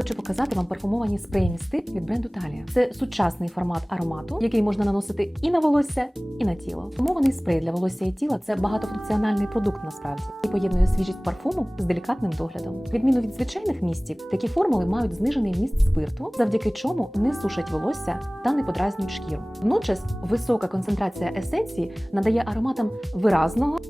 Хочу показати вам парфумовані спреї місти від бренду Талія. Це сучасний формат аромату, який можна наносити і на волосся, і на тіло. Парфумований спрей для волосся і тіла це багатофункціональний продукт насправді і поєднує свіжість парфуму з делікатним доглядом. Відміну від звичайних містів, такі формули мають знижений вміст спирту, завдяки чому не сушать волосся та не подразнюють шкіру. Водночас висока концентрація есенції надає ароматам виразного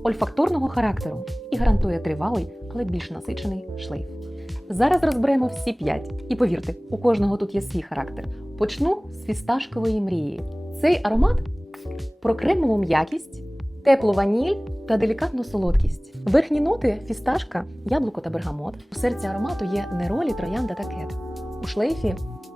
ольфакторного характеру і гарантує тривалий, але більш насичений шлейф. Зараз розберемо всі п'ять. І повірте, у кожного тут є свій характер. Почну з фісташкової мрії. Цей аромат про кремову м'якість, теплу ваніль та делікатну солодкість. Верхні ноти фісташка, яблуко та бергамот. У серці аромату є неролі, троянда та кедр. У шлейфі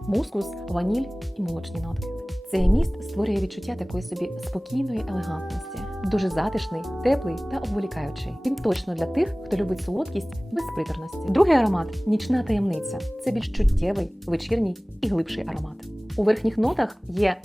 мускус, ваніль і молочні нотки. Цей міст створює відчуття такої собі спокійної елегантності, дуже затишний, теплий та обволікаючий. Він точно для тих, хто любить солодкість без приторності. Другий аромат нічна таємниця. Це більш чуттєвий, вечірній і глибший аромат. У верхніх нотах є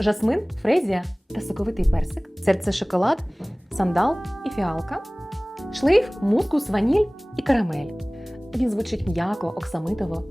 жасмин, фрезія та соковитий персик, серце шоколад, сандал і фіалка, шлейф, мускус, ваніль і карамель. Він звучить м'яко, оксамитово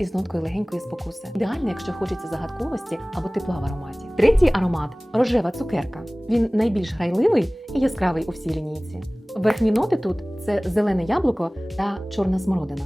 і з ноткою легенької спокуси. Ідеально, якщо хочеться загадковості або тепла в ароматі. Третій аромат рожева цукерка. Він найбільш грайливий і яскравий у всій лінійці. Верхні ноти тут це зелене яблуко та чорна смородина.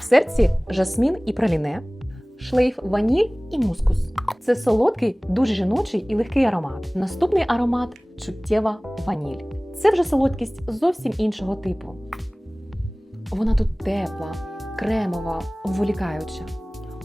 В серці жасмін і праліне, шлейф ваніль і мускус. Це солодкий, дуже жіночий і легкий аромат. Наступний аромат чуттєва ваніль. Це вже солодкість зовсім іншого типу. Вона тут тепла, кремова, обволікаюча.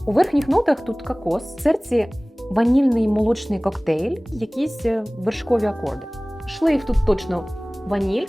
У верхніх нотах тут кокос, в серці ванільний молочний коктейль, якісь е, вершкові акорди. Шлейф тут точно ваніль,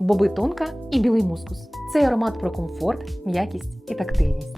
боби тонка і білий мускус. Цей аромат про комфорт, м'якість і тактильність.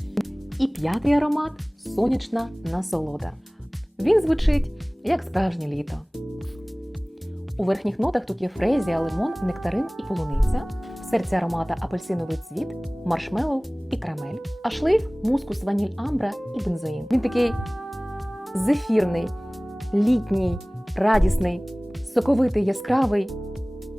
І п'ятий аромат сонячна насолода. Він звучить як справжнє літо. У верхніх нотах тут є фрезія, лимон, нектарин і полуниця. В серці аромата апельсиновий цвіт, маршмеллоу і карамель. А шлейф мускус, ваніль амбра і бензоїн. Він такий зефірний, літній, радісний, соковитий, яскравий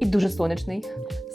і дуже сонячний.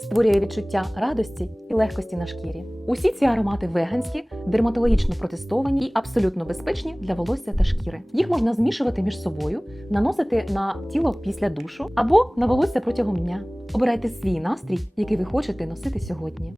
Створює відчуття радості і легкості на шкірі. Усі ці аромати веганські, дерматологічно протестовані і абсолютно безпечні для волосся та шкіри. Їх можна змішувати між собою, наносити на тіло після душу або на волосся протягом дня. Обирайте свій настрій, який ви хочете носити сьогодні.